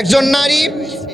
একজন নারী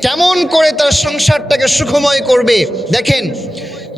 কেমন করে তার সংসারটাকে সুখময় করবে? দেখেন,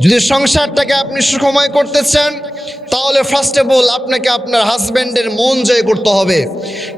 যদি সংসারটাকে আপনি সুখময় করতে চান, তাহলে ফার্স্ট অফ অল আপনাকে আপনার হাজব্যান্ডের মন জয় করতে হবে।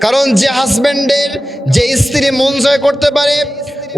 কারণ যে হাজব্যান্ডের যে স্ত্রী মন জয় করতে পারে,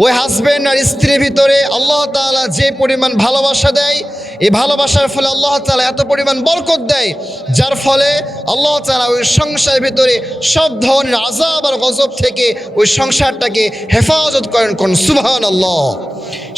ওই হাজব্যান্ড আর স্ত্রীর ভিতরে আল্লাহ তাআলা যে পরিমাণ ভালোবাসা দেয় এই ভালোবাসার ফলে আল্লাহ তাআলা এত পরিমাণ বরকত দেয়, যার ফলে আল্লাহ তাআলা ওই সংসারের ভিতরে সব ধরনের আজাব আর গজব থেকে ওই সংসারটাকে হেফাজত করেন, কোন সুবহান আল্লাহ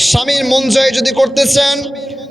স্বামীর মন জয় যদি করতে চান,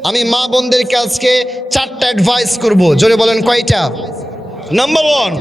আমি মা বোনদেরকে আজকে চারটা অ্যাডভাইস করব। জোরে বলেন কয়টা? নাম্বার ওয়ান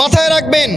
মাথায় রাখবেন,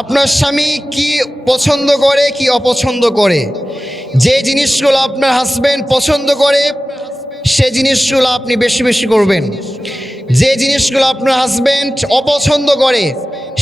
আপনার স্বামী কি পছন্দ করে, কি অপছন্দ করে? যে জিনিসগুলো আপনার হাজব্যান্ড পছন্দ করে সে জিনিসগুলো আপনি বেশি বেশি করবেন। যে জিনিসগুলো আপনার হাজব্যান্ড অপছন্দ করে,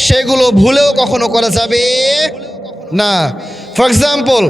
সেগুলো ভুলেও কখনো করা যাবে না। ফর এক্সাম্পল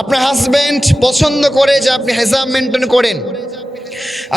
আপনার হাজব্যান্ড পছন্দ করে যে আপনি হেজাব মেনটেন করেন।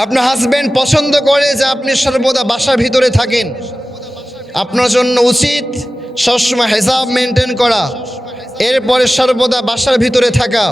আপনার হাজব্যান্ড পছন্দ করে যে আপনি সর্বদা বাসার ভিতরে থাকেন। আপনার জন্য উচিত সবসময় হেজাব মেনটেন করা, এরপরে সর্বদা বাসার ভিতরে থাকা।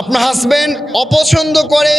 আপনার হাজব্যান্ড অপছন্দ করে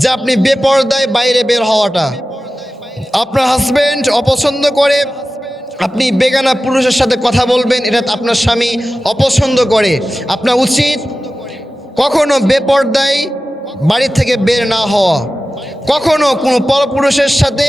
যে আপনি বেপর্দায় বাইরে বের হওয়াটা। আপনার হাজব্যান্ড অপছন্দ করে, আপনি বেগানা পুরুষের সাথে কথা বলবেন, এটা আপনার স্বামী অপছন্দ করে। আপনার উচিত কখনো বেপর্দায় বাড়ি থেকে বের না হওয়া। কখনো কোনো পরপুরুষের সাথে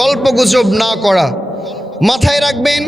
গল্প গুজব না করা। মাথায় রাখবেন,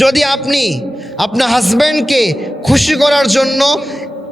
যদি আপনি আপনার হাজব্যান্ডকে খুশি করার জন্য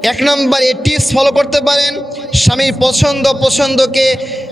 এক নম্বর এই টিপস ফলো করতে পারেন। স্বামীর পছন্দ পছন্দকে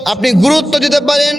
আপনি গুরুত্ব দিতে পারেন।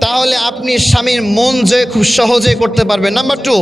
তাহলে আপনি স্বামীর মন জয় খুব সহজে করতে পারবেন। নাম্বার টু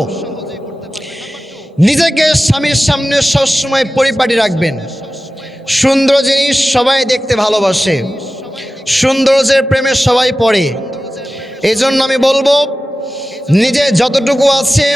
নিজেকে স্বামীর সামনে সবসময় পরিপাটি রাখবেন। সুন্দর জিনিস সবাই দেখতে ভালোবাসে। সৌন্দর্যের প্রেমে সবাই পড়ে। এই জন্য আমি বলব, নিজে যতটুকু আছে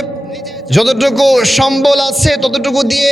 যতটুকু সম্বল আছে, ততটুকু দিয়ে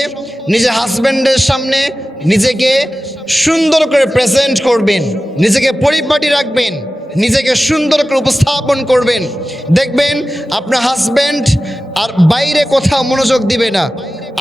নিজের হাজব্যান্ডের সামনে নিজেকে সুন্দর করে প্রেজেন্ট করবেন, নিজেকে পরিপাটি রাখবেন, নিজেকে সুন্দর করে উপস্থাপন করবেন। দেখবেন আপনার হাজব্যান্ড আর বাইরে কোথাও মনোযোগ দিবে না।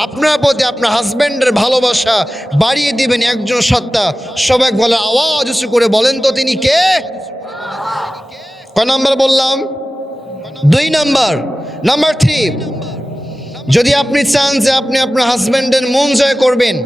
আপনার প্রতি আপনার হাজব্যান্ডের ভালোবাসা বাড়িয়ে দিবেন একজন সত্তা। সবাই বলে আওয়াজ উঁচু করে বলেন তো তিনি কে? ক নাম্বার বললাম? দুই নাম্বার। নাম্বার থ্রি যদি আপনি চান যে আপনি আপনার হাজব্যান্ডের মন জয় করবেন,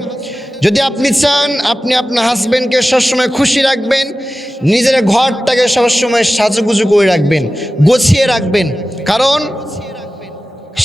যদি আপনি চান আপনি আপনার হাজব্যান্ডকে সবসময় খুশি রাখবেন, নিজের ঘরটাকে সবসময় সাজুগুজু করে রাখবেন, গোছিয়ে রাখবেন। কারণ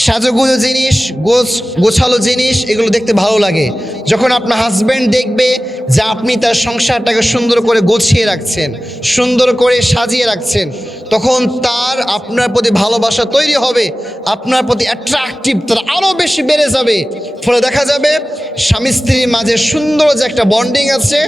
সাজুগুজু জিনিস, গোছ, গোছালো জিনিস, এগুলো দেখতে ভালো লাগে। যখন আপনার হাজব্যান্ড দেখবে যে আপনি তার সংসারটাকে সুন্দর করে গোছিয়ে রাখছেন, সুন্দর করে সাজিয়ে রাখছেন, তখন তার আপনার প্রতি ভালোবাসা তৈরি হবে, আপনার প্রতি অ্যাট্রাকটিভ তার আরও বেশি বেড়ে যাবে। ফলে দেখা যাবে, স্বামী স্ত্রীর মাঝে সুন্দর যে একটা বন্ডিং আছে,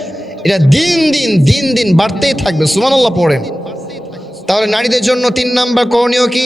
এটা দিন দিন দিন দিন বাড়তেই থাকবে। সুমানাল্লাহ পড়েন। তাহলে নারীদের জন্য তিন নাম্বার করণীয় কি?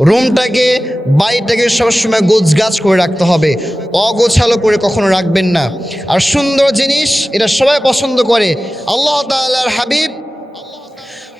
রুমটাকে, বাড়িটাকে সবসময় গোছগাছ করে রাখতে হবে। অগোছালো করে কখনো রাখবেন না। আর সুন্দর জিনিস, এটা সবাই পছন্দ করে। আল্লাহ তাআলার হাবিব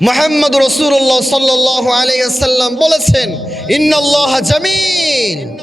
মোহাম্মদ রসুল্লাহ সাল্লাহ আলাইসাল্লাম বলেছেন, ইন্নাল্লাহ জামিল।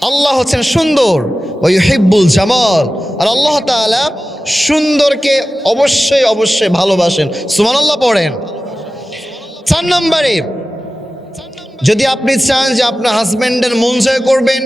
আল্লাহ হচ্ছেন সুন্দর ওই হিব্বুল জামাল। আর আল্লাহ তাআলা সুন্দরকে অবশ্যই অবশ্যই ভালোবাসেন। সুমান আল্লাহ পড়েন। চার নম্বরে যদি আপনি চান যে আপনার হাজব্যান্ডের মন জয় করবেন,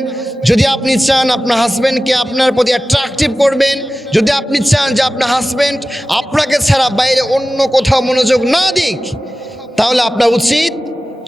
যদি আপনি চান আপনার হাজব্যান্ডকে আপনার প্রতি অ্যাট্রাকটিভ করবেন, যদি আপনি চান যে আপনার হাজব্যান্ড আপনাকে ছাড়া বাইরে অন্য কোথাও মনোযোগ না দিক, তাহলে আপনার উচিত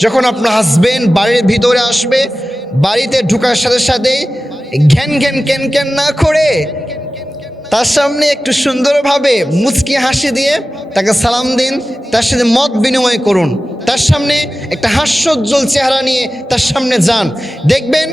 যখন আপনার হাজব্যান্ড বাড়ির ভিতরে আসবে, বাড়িতে ঢুকার সাথে সাথে ঘ্যান ঘ্যান ক্যান ক্যান না করে তার সামনে একটু সুন্দরভাবে মুচকি হাসি দিয়ে তাকে সালাম দিন, তার সাথে মত বিনিময় করুন। তার সামনে একটা হাস্যোজ্জ্বল চেহারা নিয়ে তার সামনে যান। দেখবেন,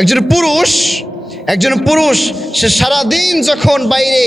একজন পুরুষ একজন পুরুষ, সে সারাদিন যখন বাইরে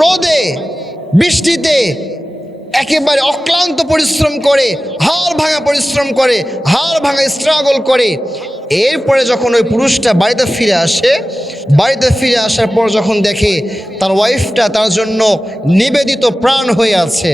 রোদে, বৃষ্টিতে একেবারে অক্লান্ত পরিশ্রম করে, হাড় ভাঙা পরিশ্রম করে, হাড় ভাঙা স্ট্রাগল করে, এরপরে যখন ওই পুরুষটা বাড়িতে ফিরে আসে, বাড়িতে ফিরে আসার পর যখন দেখে তার ওয়াইফটা তার জন্য নিবেদিত প্রাণ হয়ে আছে।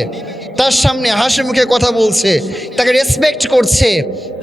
তার সামনে হাসি মুখে কথা বলছে, তাকে রেসপেক্ট করছে,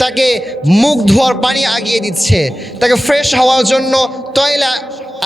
তাকে মুখ ধোয়ার পানি আগিয়ে দিচ্ছে, তাকে ফ্রেশ হওয়ার জন্য তয়লা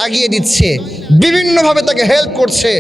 আগিয়ে দিচ্ছে, বিভিন্নভাবে তাকে হেল্প করছে,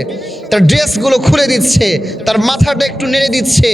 তার ড্রেসগুলো খুলে দিচ্ছে, তার মাথাটা একটু নেড়ে দিচ্ছে।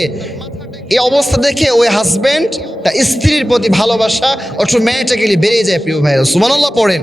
এই অবস্থা দেখে ওই হাজব্যান্ড তার স্ত্রীর প্রতি ভালোবাসা অটোমেটিক্যালি বেড়ে যায়, প্রিয় ভাইরা সুমানাল্লাহ পড়েন।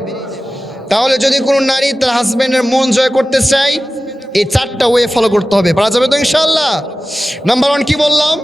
তাহলে যদি কোনো নারী তার হাজব্যান্ডের মন জয় করতে চায় এই চারটা ওয়ে ফলো করতে হবে। পারা যাবে তো ইনশাল্লাহ নাম্বার ওয়ান কি বললাম?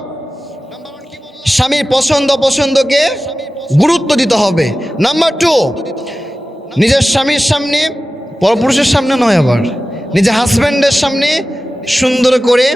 স্বামীর পছন্দ পছন্দকে গুরুত্ব দিতে হবে। নাম্বার টু নিজের স্বামীর সামনে, পরপুরুষের সামনে নয় আবার, নিজের হাজব্যান্ডের সামনে সুন্দর করে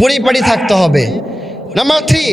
পরিপাটি থাকতে হবে। নাম্বার থ্রি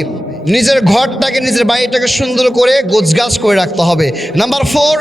নিজের ঘরটাকে, নিজের বাড়িটাকে সুন্দর করে গোছগাছ করে রাখতে হবে। নাম্বার ফোর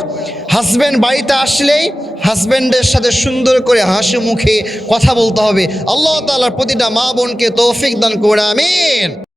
হাজব্যান্ড বাড়িতে আসলেই হাজব্যান্ডের সাথে সুন্দর করে হাসি মুখে কথা বলতে হবে। আল্লাহ তালার প্রতিটা মা বোনকে তৌফিক দান করে আমিন।